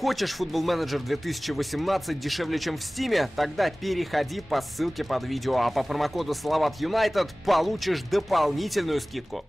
Хочешь Football Manager 2018 дешевле, чем в Стиме? Тогда переходи по ссылке под видео, а по промокоду Салават Юнайтед получишь дополнительную скидку.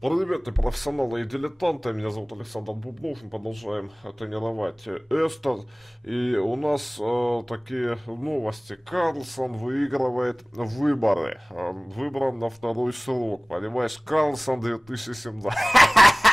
Привет, профессионалы и дилетанты, меня зовут Александр Бубнов, мы продолжаем тренировать Эстер, и у нас э, такие новости, Карлсон выигрывает выборы, э, выбран на второй срок, понимаешь, Карлсон 2017,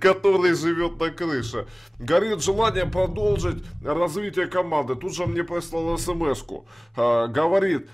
который живет на крыше, горит желанием продолжить развитие команды, тут же мне прислал смс-ку, э, говорит,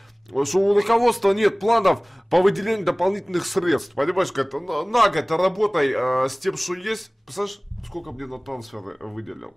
что у руководства нет планов по выделению дополнительных средств. Понимаешь, как это на год работай э, с тем, что есть. Представляешь, сколько мне на трансферы выделил?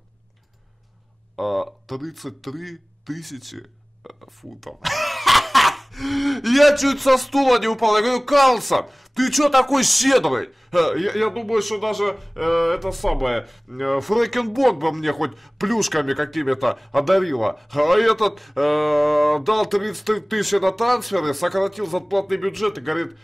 Э, 33 тысячи э, фунтов. Я чуть со стула не упал. Я говорю, Карлсон, ты что такой щедрый? Э, я, я думаю, что даже э, это самое, э, Фрэкенбок бы мне хоть плюшками какими-то одарила. А этот э, дал 33 тысячи на трансферы, сократил зарплатный бюджет и говорит,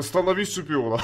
становись чемпионом.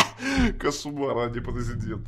Кошмар, а не президент.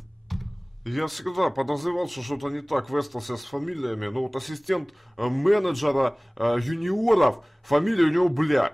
Я всегда подозревал, что что-то не так в Эстелсе с фамилиями, но вот ассистент э, менеджера э, юниоров, фамилия у него, блядь.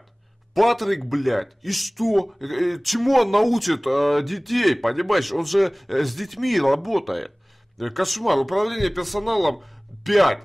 Патрик, блядь, и что? Э, чему он научит э, детей, понимаешь? Он же э, с детьми работает. Э, кошмар, управление персоналом 5.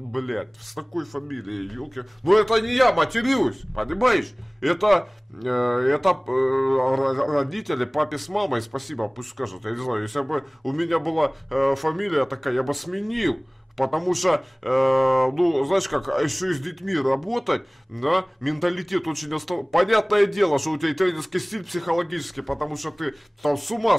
Блядь, с такой фамилией, елки. Но это не я матерюсь, понимаешь? Это, э, это э, родители, папе с мамой, спасибо, пусть скажут. Я не знаю, если бы у меня была э, фамилия такая, я бы сменил. Потому что, э, ну, знаешь как, еще и с детьми работать, да, менталитет очень остал. Понятное дело, что у тебя и тренерский стиль психологический, потому что ты там с ума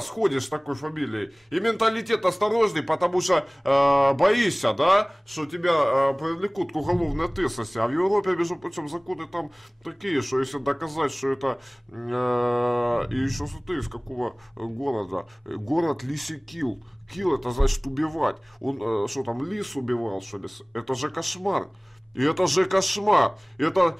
сходишь с такой фамилией. И менталитет осторожный, потому что э, боишься, да, что тебя э, привлекут к уголовной ответственности. А в Европе, между прочим, законы там такие, что если доказать, что это... Э, и еще смотри, из какого города. Город Лисикил. Килл это значит убивать. Он э, что там, лис убивал, что ли? Это же кошмар. И это же кошмар. Это,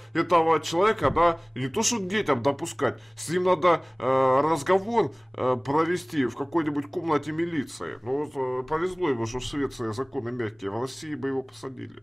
этого человека, да, не то что детям допускать, с ним надо э, разговор э, провести в какой-нибудь комнате милиции. Ну вот э, повезло ему, что в Швеции законы мягкие, в России бы его посадили.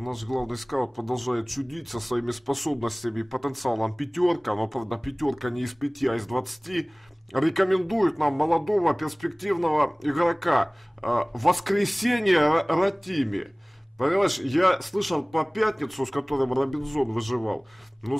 Наш главный скаут продолжает чудить со своими способностями и потенциалом пятерка, но правда пятерка не из пяти, а из двадцати рекомендует нам молодого перспективного игрока э, Воскресенье Ратими. Понимаешь, я слышал по пятницу, с которым Робинзон выживал. Ну,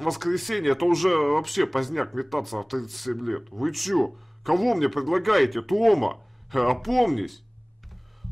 воскресенье, это уже вообще поздняк метаться в 37 лет. Вы чё? Кого мне предлагаете? Тома? Опомнись.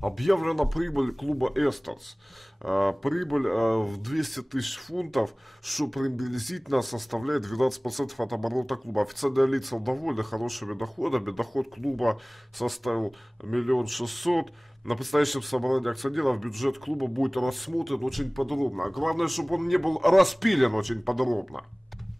Объявлена прибыль клуба Эстонс. А, прибыль а, в 200 тысяч фунтов, что приблизительно составляет 12% от оборота клуба. Официальные лица довольны хорошими доходами. Доход клуба составил миллион шестьсот. На предстоящем собрании акционеров бюджет клуба будет рассмотрен очень подробно. А главное, чтобы он не был распилен очень подробно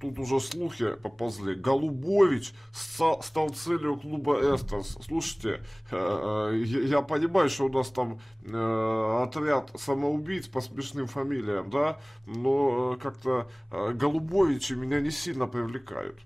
тут уже слухи поползли. Голубович стал, целью клуба Эстас. Слушайте, э, э, я понимаю, что у нас там э, отряд самоубийц по смешным фамилиям, да, но как-то Голубовичи меня не сильно привлекают.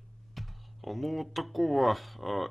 Ну, вот такого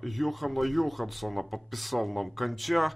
Йохана Йохансона подписал нам Конча.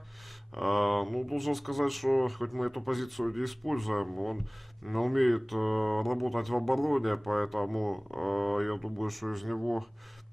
Ну, должен сказать, что хоть мы эту позицию не используем, он умеет э, работать в обороне, поэтому э, я думаю, что из него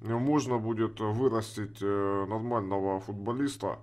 можно будет вырастить э, нормального футболиста.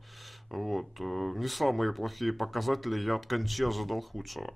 Вот. Не самые плохие показатели, я от Кончи ожидал худшего.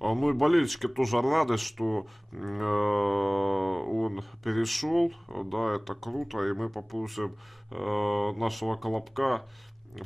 А, ну и болельщики тоже рады, что э, он перешел, да, это круто, и мы попросим э, нашего Колобка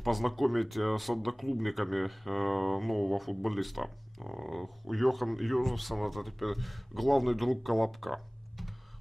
познакомить с одноклубниками э, нового футболиста. Э, Йохан Йозефсон это теперь главный друг Колобка.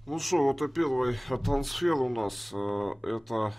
Ну что, вот и первый трансфер у нас. Э, это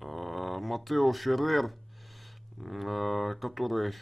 э, Матео Феррер, который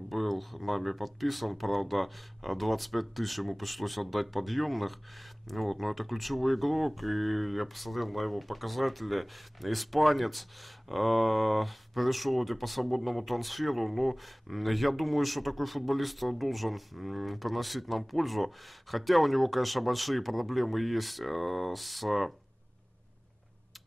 был нами подписан. Правда, 25 тысяч ему пришлось отдать подъемных. Вот, но это ключевой игрок, и я посмотрел на его показатели. Испанец, э, перешел вроде по свободному трансферу, но я думаю, что такой футболист должен э, приносить нам пользу. Хотя у него, конечно, большие проблемы есть э, с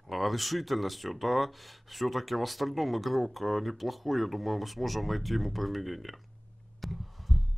решительностью, да, все-таки в остальном игрок неплохой, я думаю, мы сможем найти ему применение.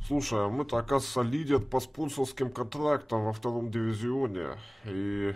Слушай, а мы-то, оказывается, лидер по спонсорским контрактам во втором дивизионе. И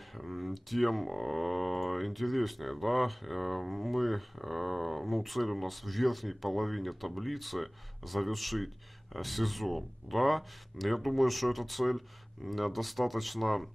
тем э, интереснее, да, э, мы, э, ну, цель у нас в верхней половине таблицы завершить э, сезон, да. Я думаю, что эта цель э, достаточно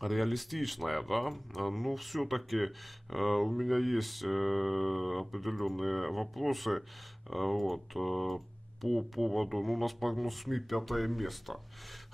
реалистичная, да, но все-таки э, у меня есть э, определенные вопросы, э, вот, по поводу, ну, у нас прогноз СМИ пятое место.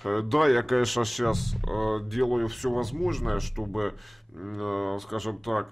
Да, я, конечно, сейчас делаю все возможное, чтобы, скажем так,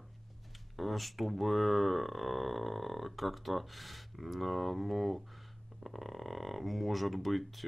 чтобы как-то, ну, может быть...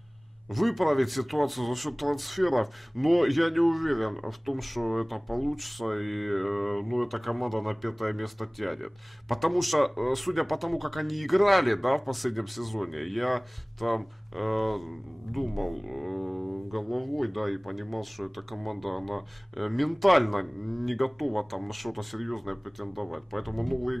выправить ситуацию за счет трансферов, но я не уверен в том, что это получится, и э, ну, эта команда на пятое место тянет. Потому что, э, судя по тому, как они играли, да, в последнем сезоне, я там думал э, головой, да, и понимал, что эта команда, она э, ментально не готова там на что-то серьезное претендовать. Поэтому новые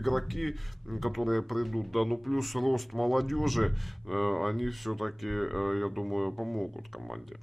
игроки, которые придут, да, ну плюс рост молодежи, э, они все-таки, э, я думаю, помогут команде.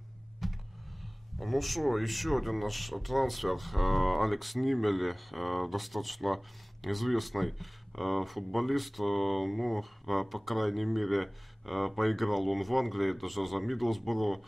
Ну что, еще один наш трансфер. Э, Алекс Нимели, э, достаточно известный э, футболист. Ну, по крайней мере, поиграл он в Англии, даже за Мидлсборо.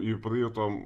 И при этом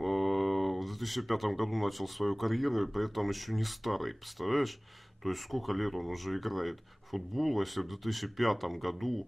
в 2005 году начал свою карьеру, и при этом еще не старый, представляешь? То есть сколько лет он уже играет в футбол, если в 2005 году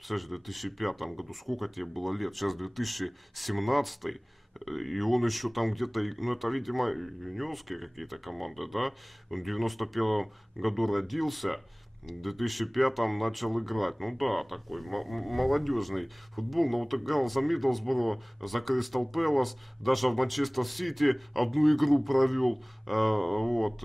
Представляешь, в 2005 году сколько тебе было лет? Сейчас 2017 и он еще там где-то, ну это, видимо, юниорские какие-то команды, да? Он в 91 году родился, в 2005 начал играть. Ну да, такой молодежный футбол. Но вот играл за Миддлсборо, за Кристал Пэлас, даже в Манчестер Сити одну игру провел. Э, вот.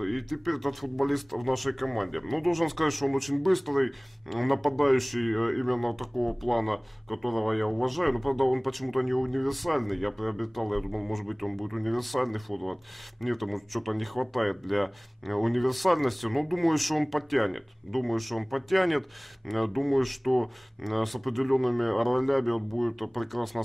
И теперь этот футболист в нашей команде. Ну, должен сказать, что он очень быстрый, нападающий э, именно такого плана, которого я уважаю. Но, правда, он почему-то не универсальный. Я приобретал, я думал, может быть, он будет универсальный футбол. Нет, ему что-то не хватает для э, универсальности. Но думаю, что он потянет. Думаю, думаю, что он подтянет, э, думаю, что э, с определенными ролями он будет прекрасно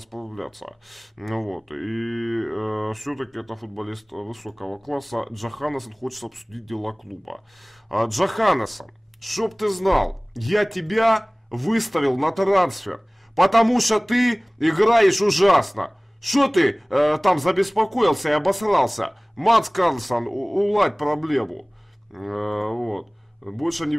справляться. Вот. И э, все-таки это футболист высокого класса. Джаханесон хочет обсудить дела клуба. А, Джаханесон, чтоб ты знал, я тебя выставил на трансфер, потому что ты играешь ужасно. Что ты э, там забеспокоился и обосрался? Мац Карлсон, уладь проблему. Э, вот. Больше не,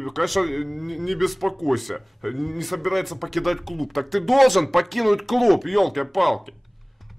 конечно, не, не беспокойся. Не собирается покидать клуб. Так ты должен покинуть клуб, елки-палки.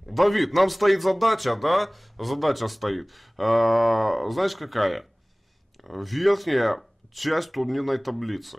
Давид, нам стоит задача, да? Задача стоит. А, знаешь какая? Верхняя часть турнирной таблицы.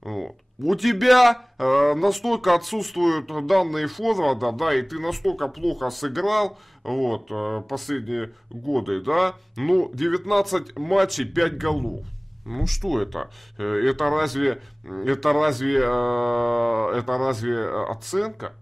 Вот. У тебя э, настолько отсутствуют данные форварда, да, и ты настолько плохо сыграл, вот, э, последние годы, да, ну, 19 матчей, 5 голов. Ну что это? Э, это разве, это разве, э, это разве оценка?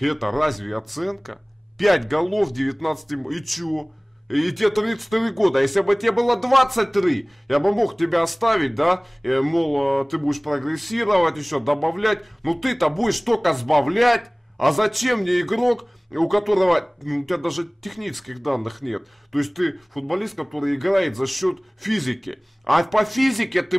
Это разве оценка? 5 голов 19 и чё? И тебе 33 года, а если бы тебе было 23, я бы мог тебя оставить, да, мол, э, ты будешь прогрессировать, еще добавлять, ну ты-то будешь только сбавлять, а зачем мне игрок, у которого у тебя даже технических данных нет. То есть ты футболист, который играет за счет физики. А по физике ты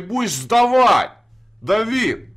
будешь сдавать. Давид,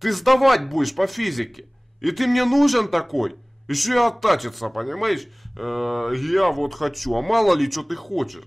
ты сдавать будешь по физике. И ты мне нужен такой. Еще и оттачиться, понимаешь? Э, я вот хочу. А мало ли, что ты хочешь.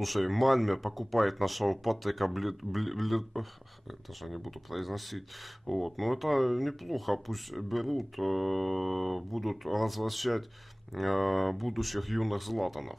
Слушай, Мальме покупает нашего Патрика Блед... Блед... Даже не буду произносить. Вот. Но это неплохо. Пусть берут, э, будут возвращать э, будущих юных Златанов.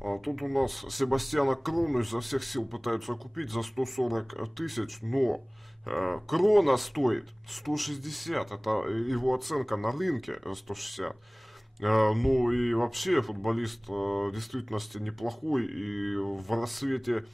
А тут у нас Себастьяна Крону изо всех сил пытаются купить за 140 тысяч, но э, Крона стоит 160. Это его оценка на рынке 160. Э, ну и вообще футболист э, в действительности неплохой и в рассвете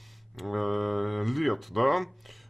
э, лет, да.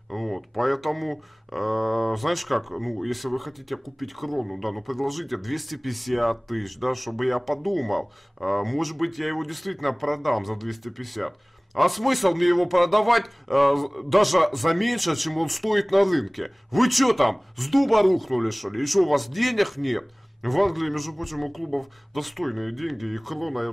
Вот, поэтому, э, знаешь как, ну, если вы хотите купить крону, да, ну, предложите 250 тысяч, да, чтобы я подумал, э, может быть, я его действительно продам за 250. А смысл мне его продавать э, даже за меньше, чем он стоит на рынке? Вы что там, с дуба рухнули, что ли? Еще у вас денег нет? В Англии, между прочим, у клубов достойные деньги. И крона, я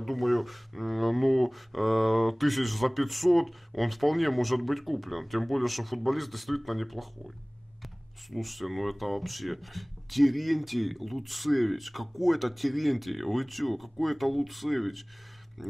думаю, ну, э, тысяч за 500, он вполне может быть куплен. Тем более, что футболист действительно неплохой. Слушайте, ну это вообще... Терентий Луцевич. Какой это Терентий? Вы что, какой это Луцевич? Э,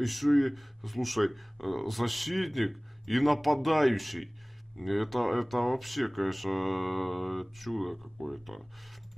еще и, слушай, э, защитник и нападающий. Это, это вообще, конечно, чудо какое-то.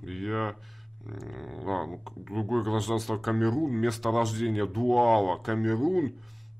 Я другое гражданство Камерун, место рождения Дуала Камерун,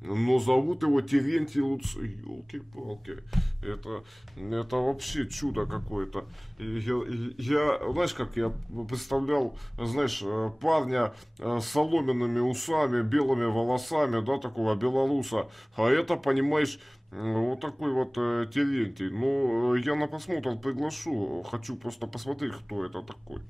но зовут его Терентий Луц... Елки-палки. Это, это вообще чудо какое-то. Я, я, знаешь, как я представлял, знаешь, э, парня э, с соломенными усами, белыми волосами, да, такого белоруса. А это, понимаешь, вот такой вот э, Терентий. Ну, я на просмотр приглашу. Хочу просто посмотреть, кто это такой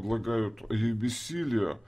предлагают Ебесилия.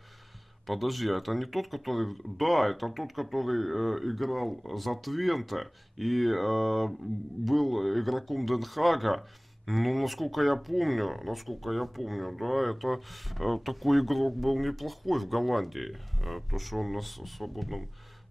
Подожди, а это не тот, который... Да, это тот, который э, играл за Твента и э, был игроком Денхага. Ну, насколько я помню, насколько я помню, да, это э, такой игрок был неплохой в Голландии. Э, то, что он на свободном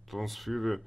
трансфере...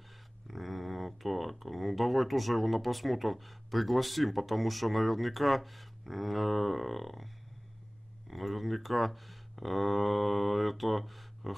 Э, так, ну давай тоже его на просмотр пригласим, потому что наверняка... Э, наверняка э, это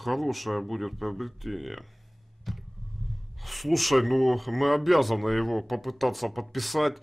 хорошее будет приобретение. Слушай, ну мы обязаны его попытаться подписать,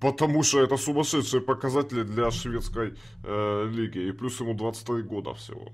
потому что это сумасшедшие показатели для шведской э, лиги. И плюс ему 23 года всего.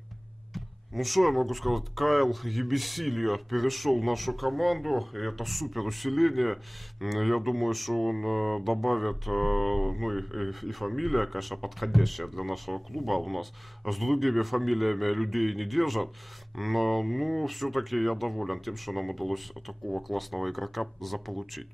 Ну что я могу сказать, Кайл Ебесилья перешел в нашу команду, и это супер усиление. Я думаю, что он э, добавит, э, ну и, и фамилия, конечно, подходящая для нашего клуба. У нас с другими фамилиями людей не держат. Но, ну, все-таки я доволен тем, что нам удалось такого классного игрока заполучить.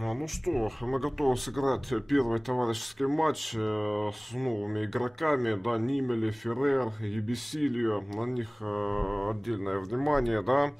А, ну что, мы готовы сыграть первый товарищеский матч э, с новыми игроками, да, Нимели, Феррер, Ебесилио, на них э, отдельное внимание, да.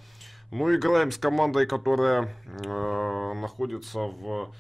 Ну, играем с командой, которая э, находится в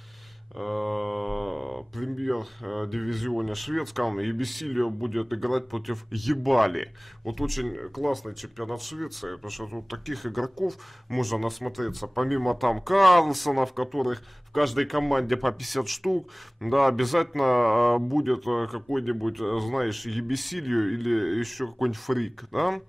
премьер-дивизионе шведском, и Бесилио будет играть против Ебали. Вот очень классный чемпионат Швеции, потому что тут таких игроков можно насмотреться. Помимо там Карлсона, в которых в каждой команде по 50 штук, да, обязательно э, будет э, какой-нибудь, э, знаешь, Ебесилио или еще какой-нибудь фрик, да.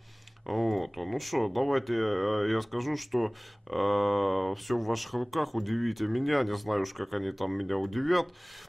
Вот. Ну что, давайте э, я скажу, что э, все в ваших руках, удивите меня, не знаю уж, как они там меня удивят.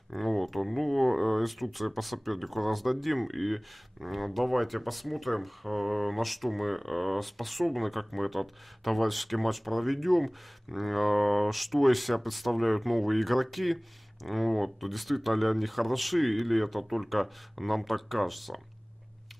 Вот. Ну, э, инструкции по сопернику раздадим, и э, давайте посмотрим, э, на что мы э, способны, как мы этот товарищеский матч проведем, э, что из себя представляют новые игроки, вот, действительно ли они хороши, или это только нам так кажется.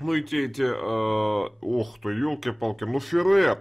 Ну и те эти, э, ох ты, елки-палки, ну Феррер,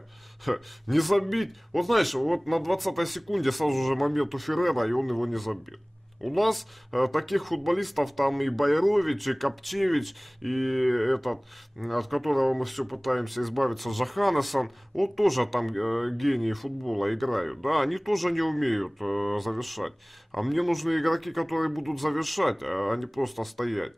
не забить. Вот знаешь, вот на 20 секунде сразу же момент у Феррера, и он его не забил. У нас э, таких футболистов там и Байрович, и Копчевич, и этот, от которого мы все пытаемся избавиться, Жаханесон, вот тоже там э, гении футбола играют, да, они тоже не умеют э, завершать. А мне нужны игроки, которые будут завершать, а не просто стоять,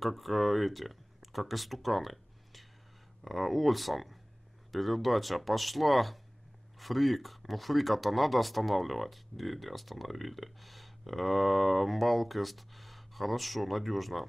как э, эти, как истуканы. А, Ольсон. Передача пошла. Фрик. Ну, фрика-то надо останавливать. Не, не остановили. А, Малкест. Хорошо, надежно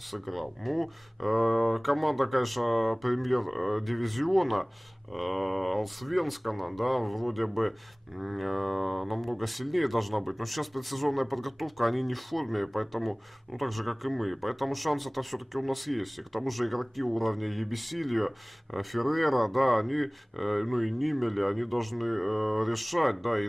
сыграл. Ну, э, команда, конечно, премьер-дивизиона э, Алсвенскана, да, вроде бы э, намного сильнее должна быть. Но сейчас предсезонная подготовка, они не в форме, поэтому, ну, так же, как и мы. Поэтому шанс это все-таки у нас есть. И к тому же игроки уровня Ебесилия, э, Феррера, да, они, э, ну, и Нимели, они должны э, решать, да, и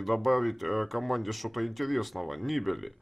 добавить э, команде что-то интересного. Нибели. Э,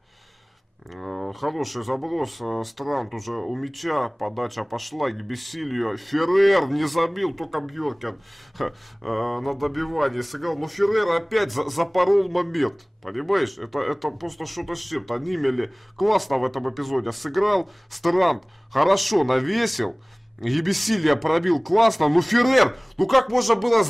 хороший заброс, э, Странт уже у мяча, подача пошла, Гибесильо, Феррер не забил, только Бьоркин э, на добивании сыграл. Но Феррер опять за, запорол момент, понимаешь? Это, это просто что-то с чем-то. Нимели классно в этом эпизоде сыграл, Странт хорошо навесил, Ебесилия пробил классно, ну Феррер, ну как можно было с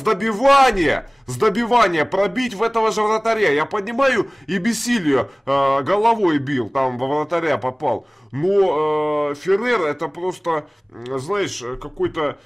добивания, с добивания пробить в этого же вратаря? Я понимаю, Ебесилию э, головой бил, там во вратаря попал. Но э, Феррер это просто, знаешь, какой-то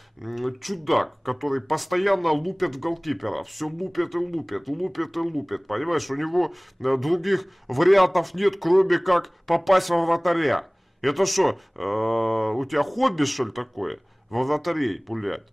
чудак, который постоянно лупит в голкипера. Все лупит и лупит, лупит и лупит. Понимаешь, у него э, других вариантов нет, кроме как попасть во вратаря. Это что, э, у тебя хобби, что ли, такое? Вратарей пулять?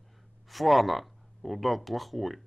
Фана. Удар плохой.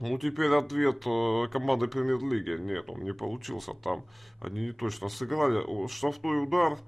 Ну, теперь ответ э, команды премьер-лиги. Нет, он не получился. Там они не точно сыграли. Штрафной удар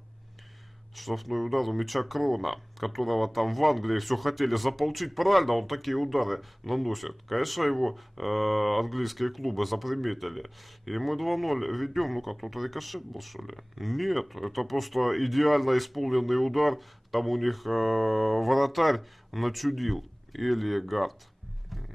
штрафной удар у мяча Крона, которого там в Англии все хотели заполучить. Правильно, он такие удары наносит. Конечно, его э, английские клубы заприметили. И мы 2-0 ведем. Ну-ка, тут рикошет был, что ли? Нет, это просто идеально исполненный удар. Там у них э, вратарь начудил. Или Гард.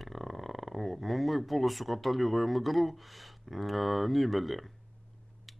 Э, вот. Ну, мы полностью контролируем игру. Э, Нимели.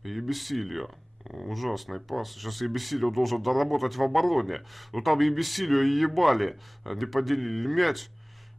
Ебесильо. Ужасный пас. Сейчас Ебесилио должен доработать в обороне. Но там Ебесилио и ебали. Не поделили мяч.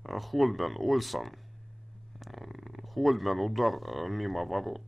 Хольмен, Ольсон. Хольмен, удар э, мимо ворот.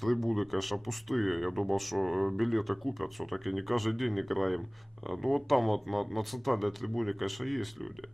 Трибуны, конечно, пустые. Я думал, что билеты купят. Все-таки не каждый день играем. Ну вот там вот на, на центральной трибуне, конечно, есть люди.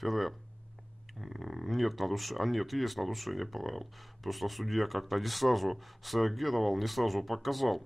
Феррер. Нет нарушения. А нет, есть нарушение правил. Просто судья как-то не сразу среагировал, не сразу показал.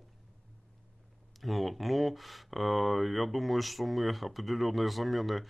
Вот. Но э, я думаю, что мы определенные замены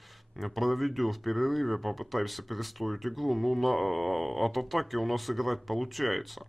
проведем в перерыве, попытаемся перестроить игру. Ну, на, э, от атаки у нас играть получается.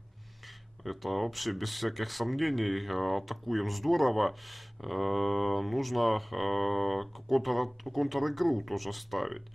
Это вообще без всяких сомнений. Э, атакуем здорово. Э, нужно э, контр, контр-игру тоже ставить.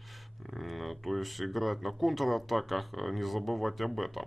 То есть играть на контратаках, не забывать об этом.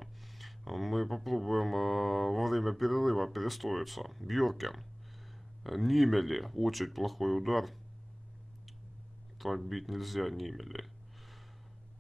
Мы попробуем во время перерыва перестроиться. Бьоркен. Нимели. Очень плохой удар. Так бить нельзя Нимели.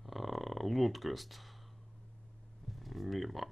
А, Лундквест. Мимо.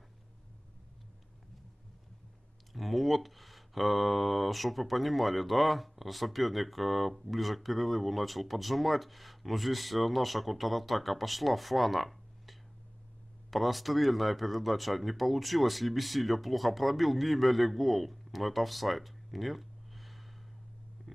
Ну вот, э, чтобы вы понимали, да, соперник э, ближе к перерыву начал поджимать, но здесь э, наша контратака пошла, Фана. Прострельная передача не получилась, Ебесилio плохо пробил, Нимели гол, но это офсайд, нет?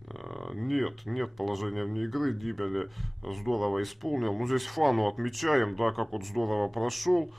Э, нет, нет положения вне игры. Дибели здорово исполнил. Ну, здесь фану отмечаем, да, как он здорово прошел.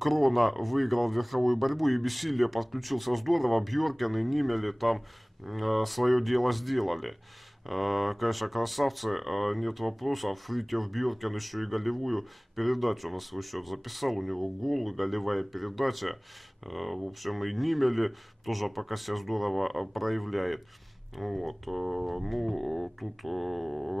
Крона выиграл верховую борьбу, и Бессилия подключился здорово. Бьоркен и Нимели там э, свое дело сделали. Э, конечно, красавцы, э, нет вопросов. Фритьев Бьоркен еще и голевую передачу на свой счет записал. У него гол голевая передача. Э, в общем, и Нимели тоже пока себя здорово э, проявляет. Вот, э, ну, тут э,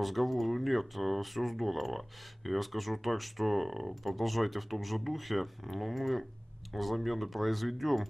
разговору нет, э, все здорово. Я скажу так, что продолжайте в том же духе, но мы замены произведем,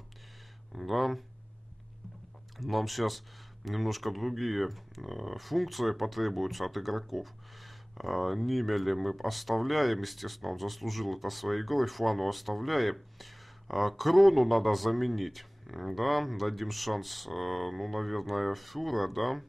да. Нам сейчас немножко другие функции потребуются от игроков. Нимели мы оставляем, естественно, он заслужил это своей игрой, Фану оставляем. Крону надо заменить да, дадим шанс, э, ну, наверное, Фюра, да.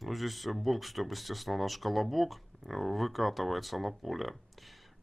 Ну, здесь Боргстрем, естественно, наш Колобок э, выкатывается на поле.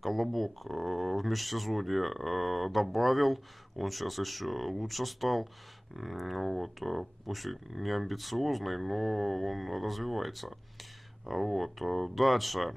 Колобок э, в межсезонье добавил, он сейчас еще лучше стал. Вот, пусть не амбициозный, но он развивается. Вот, дальше,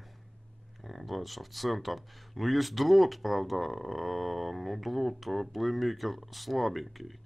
дальше в центр. Ну, есть дрот, правда, но дрот плеймейкер слабенький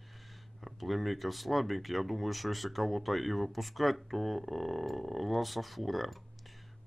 плеймейкер слабенький. Я думаю, что если кого-то и выпускать, то э, Ласа Фуре.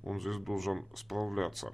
Он здесь должен справляться.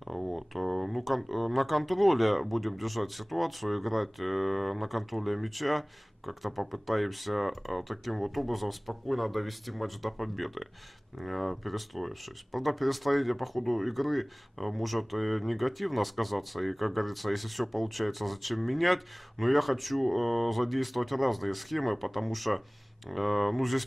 Вот. Ну, кон на контроле будем держать ситуацию, играть э, на контроле мяча, как-то попытаемся э, таким вот образом спокойно довести матч до победы, э, перестроившись. Правда, перестроение по ходу игры э, может негативно сказаться, и, как говорится, если все получается, зачем менять, но я хочу задействовать разные схемы, потому что ну, здесь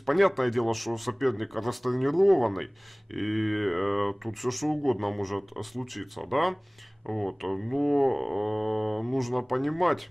понятное дело, что соперник растренированный, и э, тут все что угодно может случиться, да, вот, но э, нужно понимать,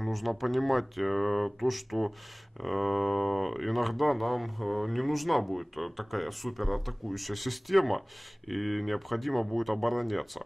нужно понимать э, то, что э, иногда нам э, не нужна будет такая супер атакующая система и необходимо будет обороняться.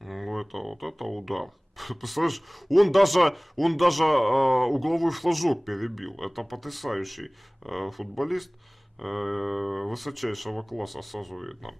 Ну, это вот это удар. Представляешь, он даже, он даже э, угловой флажок перебил. Это потрясающий э, футболист э, высочайшего класса, сразу видно.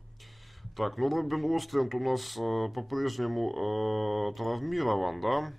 Так, ну Робин Остленд у нас э, по-прежнему э, травмирован, да?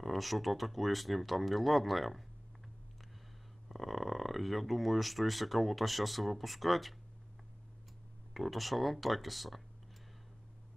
Э, Что-то такое с ним там неладное. Э, я думаю, что если кого-то сейчас и выпускать, то это Шарантакиса.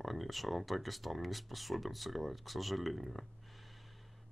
А нет, Шарантакис там не способен сыграть, к сожалению.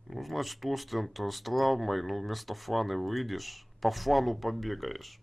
Ну, значит, Остленд с травмой, ну, вместо фаны выйдешь, по фану побегаешь.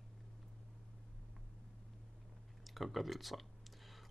Как говорится.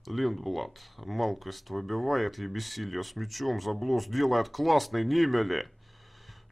Линдблад. Малквист выбивает Ебесилья с мячом. Заблос делает классный Нимели.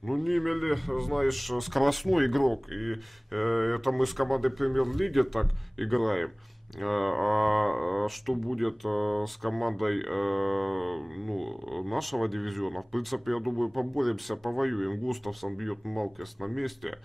Ну, Нимели, знаешь, скоростной игрок. И э, это мы с командой премьер-лиги так играем. Э, а, а что будет э, с командой э, ну, нашего дивизиона? В принципе, я думаю, поборемся, повоюем. Густавсон бьет Малквист на месте.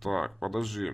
Так, подожди.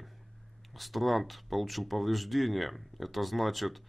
Странт получил повреждение. Это значит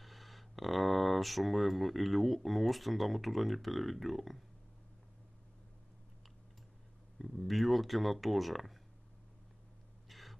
что мы, ну, или ну, Остенда мы туда не переведем. Бьоркина тоже.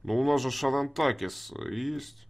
Но у нас же Шарантакис есть.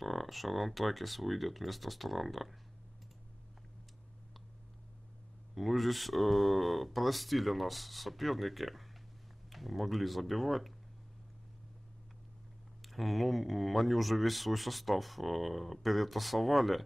Да, Шарантакис выйдет вместо Странда. Ну, здесь э, простили нас соперники. Могли забивать. Ну, они уже весь свой состав э, перетасовали.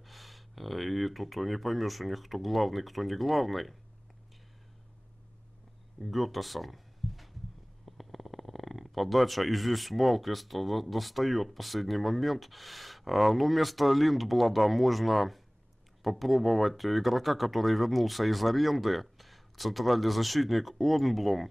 Э, и тут не поймешь у них, кто главный, кто не главный. Гетесон. Э, подача. И здесь Малквист достает последний момент. Э, ну, вместо Линдблада можно попробовать игрока, который вернулся из аренды. Центральный защитник Орнблом.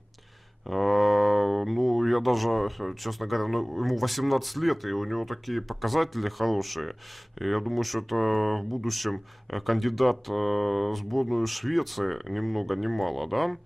А, ну, я даже, честно говоря, ну, ему 18 лет, и у него такие показатели хорошие. Я думаю, что это в будущем э, кандидат э, в сборную Швеции ни много ни мало, да?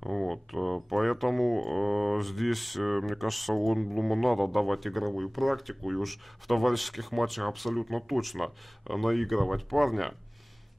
Вот, э, поэтому э, здесь, мне кажется, Лонблуму надо давать игровую практику и уж в товарищеских матчах абсолютно точно наигрывать парня.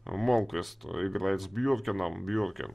Малквест играет с Бьоркином, Бьоркин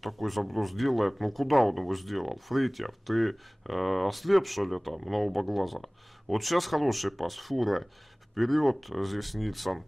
такой заброс делает, ну куда он его сделал? Фритьев, ты э, ослеп что ли там на оба глаза? Вот сейчас хороший пас, Фура вперед, здесь Нильсон,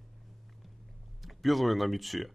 первый на мяче.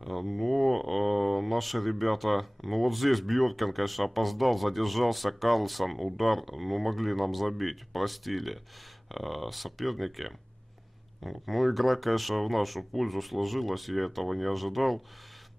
Э, но э, наши ребята, ну вот здесь Бьоркин, конечно, опоздал, задержался, Карлсон, удар, ну могли нам забить, простили э, соперники. Вот. Ну игра, конечно, в нашу пользу сложилась, я этого не ожидал.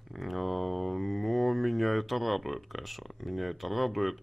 А, но меня это радует, конечно. Меня это радует,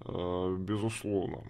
а, безусловно.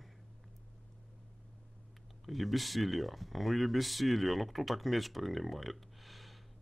Ебесилье. Ну, ебесилье. Ну, кто так меч принимает?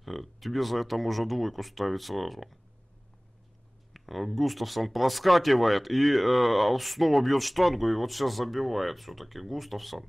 Э, тебе за это можно двойку ставить сразу. Густавсон проскакивает и э, снова бьет штангу, и вот сейчас забивает все-таки Густавсон.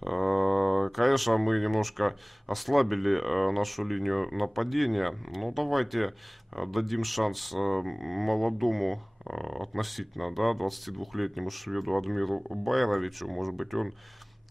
Э, конечно, мы немножко ослабили э, нашу линию нападения, но давайте э, дадим шанс э, молодому э, относительно, да, 22-летнему шведу Адмиру Байровичу, может быть, он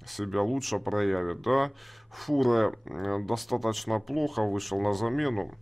себя лучше проявит, да. Фура э, достаточно плохо вышел на замену.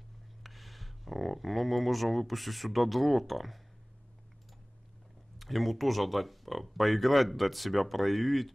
Вот. Но мы можем выпустить сюда дрота. Ему тоже дать э, поиграть, дать себя проявить.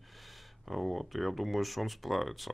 Вот. Я думаю, что он справится.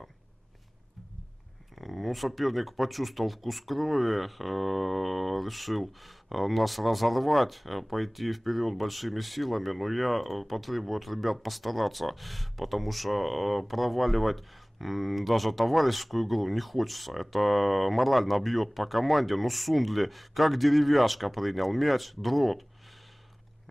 Ну, соперник почувствовал вкус крови, э, решил э, нас разорвать, э, пойти вперед большими силами, но я э, потребую от ребят постараться, потому что э, проваливать даже товарищескую игру не хочется. Это морально бьет по команде. Ну, Сундли, как деревяшка принял мяч, дрот.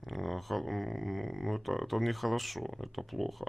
Э, ну, это, это нехорошо, это плохо.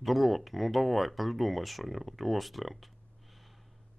Дрот, ну давай, придумай что-нибудь, Остленд.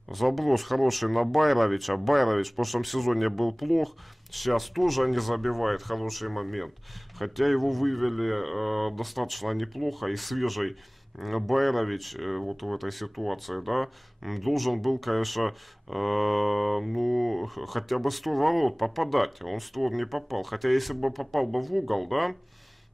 Заброс хороший на Байровича. Байрович в прошлом сезоне был плох. Сейчас тоже не забивает хороший момент. Хотя его вывели э, достаточно неплохо и свежий Байрович э, вот в этой ситуации, да, должен был, конечно, э, ну, хотя бы 100 ворот попадать. Он 100 не попал. Хотя если бы попал бы в угол, да,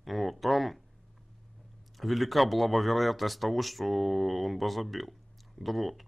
вот, там велика была бы вероятность того, что он бы забил. Дрот.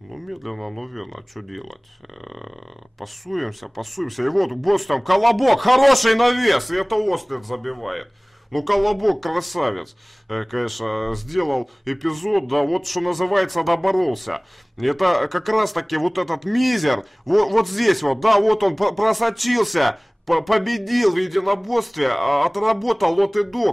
Ну, медленно, но верно, что делать? Э, пасуемся, пасуемся. И вот босс там, колобок, хороший навес, и это Острид забивает. Ну, Колобок красавец, э, конечно, сделал эпизод, да, вот что называется, доборолся. Это как раз таки вот этот мизер, вот, вот здесь вот, да, вот он просочился, победил в единоборстве, а отработал от и до,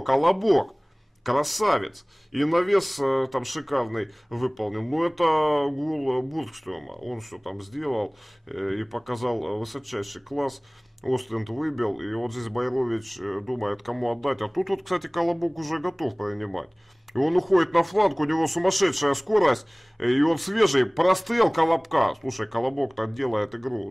Колобок. Красавец. И навес э, там шикарный выполнил. Ну, это гул Бургстрема. Он все там сделал э, и показал высочайший класс. Остленд выбил, и вот здесь Байрович э, думает, кому отдать. А тут вот, кстати, Колобок уже готов принимать. И он уходит на фланг, у него сумасшедшая скорость, и он свежий, прострел Колобка. Слушай, Колобок-то делает игру,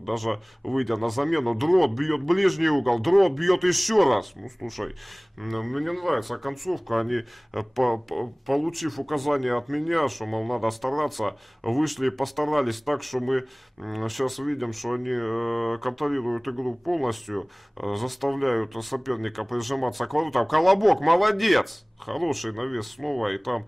даже выйдя на замену. Дрот бьет ближний угол, дрот бьет еще раз. Ну, слушай, мне нравится концовка. Они, э, по, по, получив указание от меня, что, мол, надо стараться, вышли и постарались так, что мы сейчас видим, что они э, контролируют игру полностью, э, заставляют соперника прижиматься к воротам. Колобок, молодец! Хороший навес снова, и там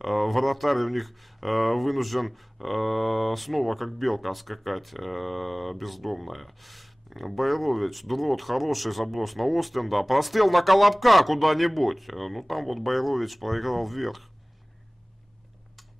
э, вратарь у них э, вынужден э, снова как белка скакать э, бездомная. Байрович, дрот, хороший заброс на Остенда, прострел на Колобка куда-нибудь. Э, ну там вот Байрович проиграл вверх.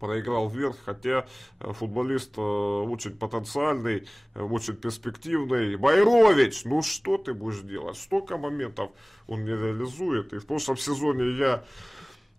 Проиграл вверх, хотя э, футболист э, очень потенциальный, очень перспективный. Байрович, ну что ты будешь делать? Столько моментов он не реализует. И в прошлом сезоне я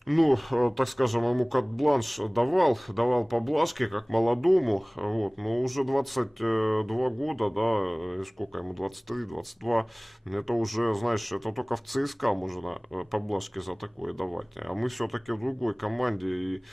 ну, э, так скажем, ему кат-бланш давал, давал поблажки, как молодому, вот, но уже 22 года, да, сколько ему, 23, 22, это уже, знаешь, это только в ЦСКА можно э, поблажки за такое давать, а мы все-таки в другой команде, и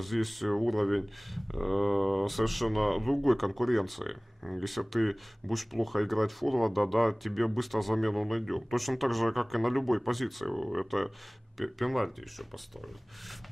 здесь уровень э, совершенно другой конкуренции. Если ты будешь плохо играть форварда, да, тебе быстро замену найдем. Точно так же, как и на любой позиции. Это пенальти еще поставят.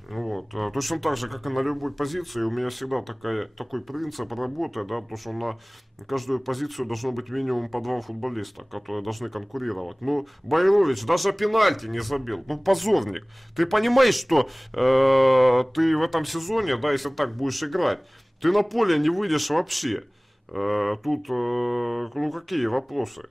Вот. А точно так же, как и на любой позиции, у меня всегда такая, такой принцип работы, да, потому что на каждую позицию должно быть минимум по два футболиста, которые должны конкурировать. Ну, Байрович даже пенальти не забил. Ну, позорник. Ты понимаешь, что э, ты в этом сезоне, да, если так будешь играть, ты на поле не выйдешь вообще. Э, тут, э, ну, какие вопросы?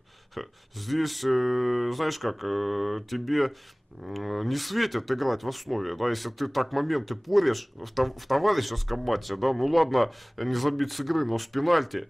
Здесь, э, знаешь как, э, тебе не светит играть в основе, да, если ты так моменты порешь в, в товарищеском матче, да, ну ладно, не забить с игры, но с пенальти.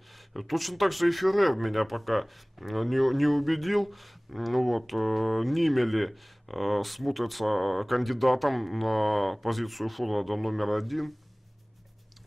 Точно так же и Феррер меня пока не, не убедил, ну вот, э, Нимели э, смотрится кандидатом на позицию форварда номер один,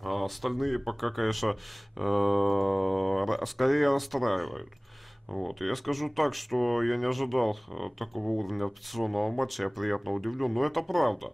а остальные пока, конечно, э, скорее расстраивают. Вот. Я скажу так, что я не ожидал э, такого уровня операционного матча, я приятно удивлен, но это правда.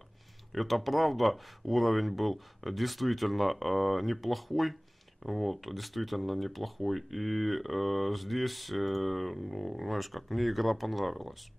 Это правда, уровень был действительно э, неплохой. Вот, действительно неплохой. И э, здесь, э, ну, знаешь как, мне игра понравилась.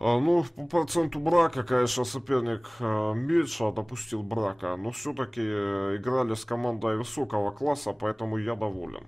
А, ну, по проценту брака, конечно, соперник э, меньше допустил брака, но все-таки э, играли с командой высокого класса, поэтому я доволен.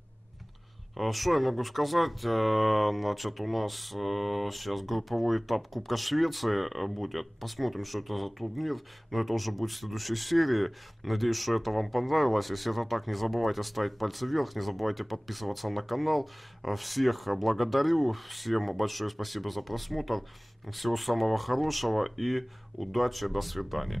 А что я могу сказать? Э, значит, у нас э, сейчас групповой этап Кубка Швеции э, будет. Посмотрим, что это за турнир. Но это уже будет в следующей серии. Надеюсь, что это вам понравилось. Если это так, не забывайте ставить пальцы вверх. Не забывайте подписываться на канал. Всех благодарю. Всем большое спасибо за просмотр. Всего самого хорошего и удачи. До свидания.